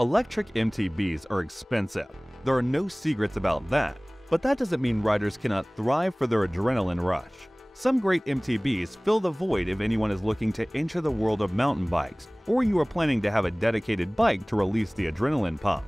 Electric MTBs are expensive. There are no secrets about that, but that doesn't mean riders cannot thrive for their adrenaline rush. Some great MTBs fill the void if anyone is looking to enter the world of mountain bikes, or you are planning to have a dedicated bike to release the adrenaline pump.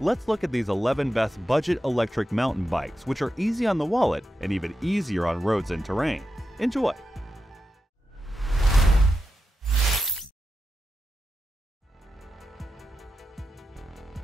Let's look at these 11 best budget electric mountain bikes, which are easy on the wallet and even easier on roads and terrain. Enjoy!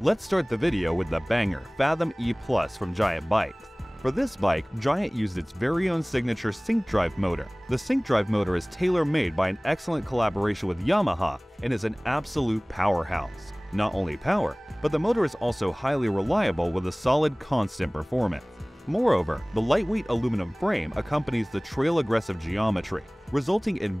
Let's start the video with the banger Fathom E Plus from Giant Bikes. For this bike, Giant used its very own signature Sync Drive motor. The Sync Drive motor is tailor-made by an excellent collaboration with Yamaha and is an absolute powerhouse. Not only power, but the motor is also highly reliable with a solid constant performance. Moreover, the lightweight aluminum frame accompanies the trail-aggressive geometry, resulting in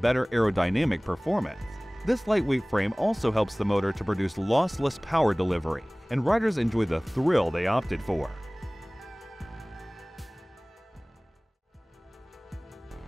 better aerodynamic performance. This lightweight frame also helps the motor to produce lossless power delivery, and riders enjoy the thrill they opted for.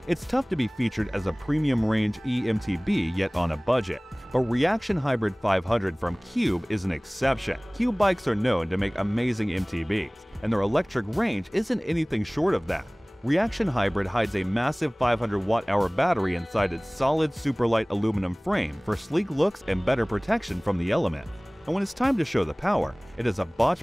It's tough to be featured as a premium range EMTB yet on a budget, but Reaction Hybrid 500 from Cube is an exception. Cube bikes are known to make amazing MTBs, and their electric range isn't anything short of that. Reaction Hybrid hides a massive 500 watt-hour battery inside its solid superlight aluminum frame for sleek looks and better protection from the elements. And when it's time to show the power, it has a Bosch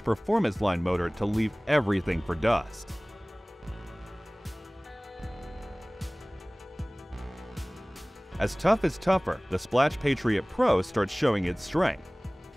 Performance Line motor to leave everything for dust. As tough as tougher, the Splach Patriot Pro starts showing its strength.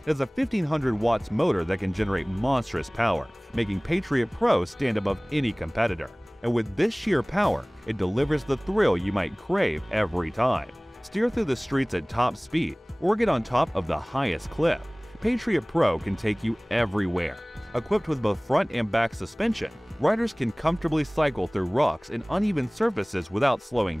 It has a 1500 watts motor that can generate monstrous power, making Patriot Pro stand above any competitor and with this sheer power, it delivers the thrill you might crave every time. Steer through the streets at top speed or get on top of the highest cliff. Patriot Pro can take you everywhere. Equipped with both front and back suspension, riders can comfortably cycle through rocks and uneven surfaces without slowing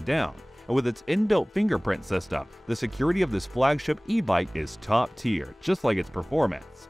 down. And with its inbuilt fingerprint system, the security of this flagship e-bike is top tier, just like its performance.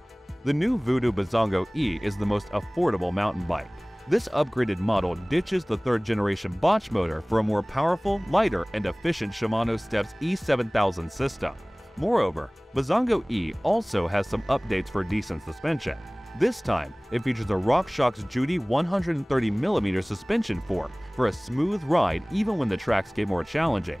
The new Voodoo Bizango E is the most affordable mountain bike. This upgraded model ditches the third generation Bosch motor for a more powerful, lighter, and efficient Shimano Steps E7000 system. Moreover, Bizango E also has some updates for decent suspension. This time, it features a RockShox Judy 130mm suspension fork for a smooth ride even when the tracks get more challenging.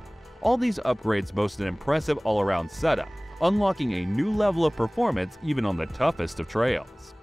All these upgrades boast an impressive all-around setup, unlocking a new level of performance even on the toughest of trails.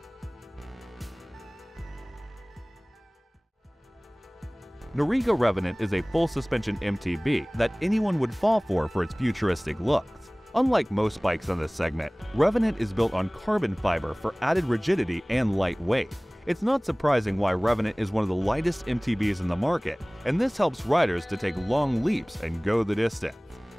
Nireeka Revenant is a full suspension MTB that anyone would fall for for its futuristic looks. Unlike most bikes on this segment, Revenant is built on carbon fiber for added rigidity and lightweight. It's not surprising why Revenant is one of the lightest MTBs in the market, and this helps riders to take long leaps and go the distance.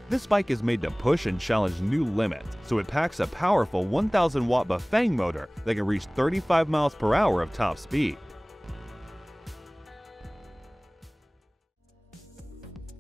This bike is made to push and challenge new limits, so it packs a powerful 1000 watt Bafang motor that can reach 35 miles per hour of top speed.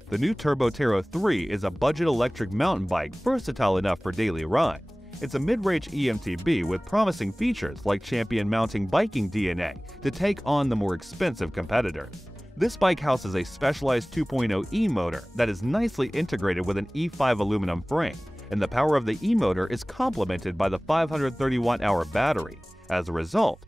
The new Turbo Tero 3 is a budget electric mountain bike versatile enough for daily rides. It's a mid-range EMTB with promising features like champion mounting biking DNA to take on the more expensive competitors. This bike houses a specialized 2.0e motor that is nicely integrated with an E5 aluminum frame, and the power of the e-motor is complemented by the 530 watt-hour battery. As a result,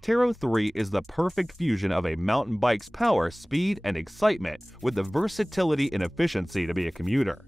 Tero 3 is the perfect fusion of a mountain bike's power, speed, and excitement with the versatility and efficiency to be a commuter.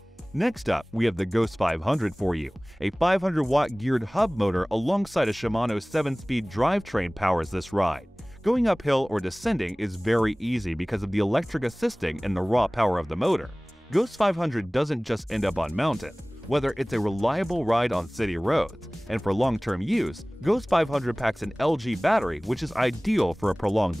Next up, we have the Ghost 500 for you. A 500 watt geared hub motor alongside a Shimano 7-speed drivetrain powers this ride. Going uphill or descending is very easy because of the electric assisting and the raw power of the motor. Ghost 500 doesn't just end up on mountains. Whether it's a reliable ride on city roads, and for long-term use, Ghost 500 packs an LG battery which is ideal for a prolonged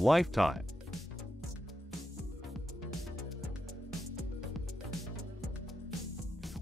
lifetime.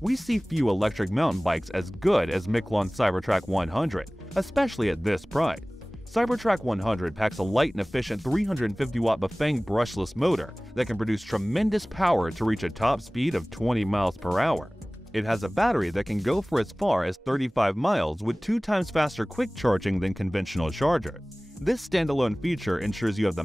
We see few electric mountain bikes as good as Miclon Cybertrack 100, especially at this price. Cybertrack 100 packs a light and efficient 350 watt Bafang brushless motor that can produce tremendous power to reach a top speed of 20 miles per hour. It has a battery that can go for as far as 35 miles with two times faster quick charging than conventional chargers. This standalone feature ensures you have the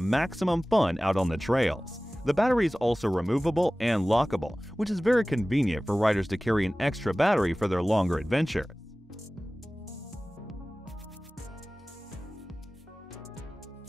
maximum fun out on the trails. The battery is also removable and lockable, which is very convenient for riders to carry an extra battery for their longer adventure.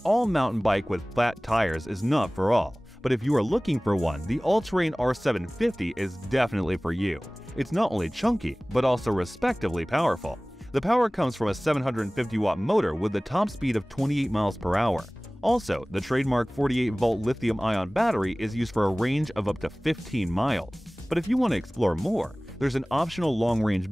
All mountain bike with flat tires is not for all, but if you are looking for one, the All-Terrain R750 is definitely for you. It's not only chunky, but also respectively powerful. The power comes from a 750 watt motor with a top speed of 28 miles per hour. Also, the trademark 48 volt lithium ion battery is used for a range of up to 15 miles. But if you want to explore more, there's an optional long range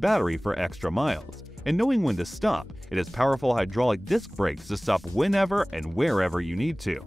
battery for extra miles. And knowing when to stop, it has powerful hydraulic disc brakes to stop whenever and wherever you need to.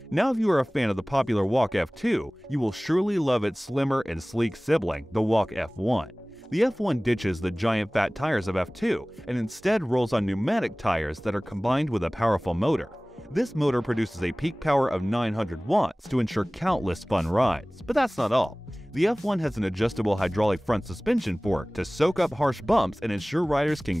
Now if you are a fan of the popular Wallke F2, you will surely love its slimmer and sleek sibling, the Wallke F1. The F1 ditches the giant fat tires of F2 and instead rolls on pneumatic tires that are combined with a powerful motor. This motor produces a peak power of 900 watts to ensure countless fun rides, but that's not all. The F1 has an adjustable hydraulic front suspension fork to soak up harsh bumps and ensure riders can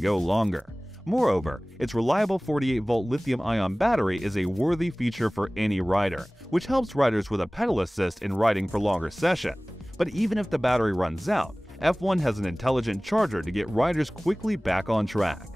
go longer. Moreover, its reliable 48-volt lithium-ion battery is a worthy feature for any rider, which helps riders with a pedal assist in riding for longer sessions. But even if the battery runs out, F1 has an intelligent charger to get riders quickly back on track.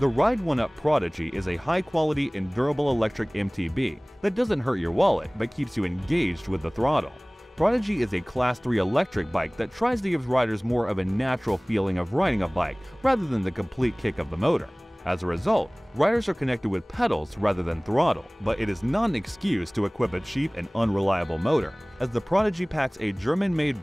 The Ride 1-Up Prodigy is a high-quality and durable electric MTB that doesn't hurt your wallet but keeps you engaged with the throttle. Prodigy is a Class 3 electric bike that tries to give riders more of a natural feeling of riding a bike rather than the complete kick of the motor. As a result, riders are connected with pedals rather than throttle, but it is not an excuse to equip a cheap and unreliable motor, as the Prodigy packs a German-made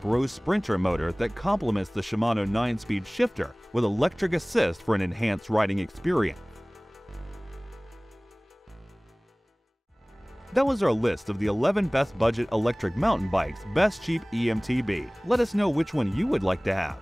Brose Sprinter motor that complements the Shimano 9-speed shifter with electric assist for an enhanced riding experience. That was our list of the 11 best budget electric mountain bikes, best cheap EMTB. Let us know which one you would like to have.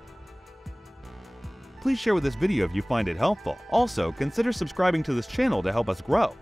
Please share with this video if you find it helpful. Also, consider subscribing to this channel to help us grow.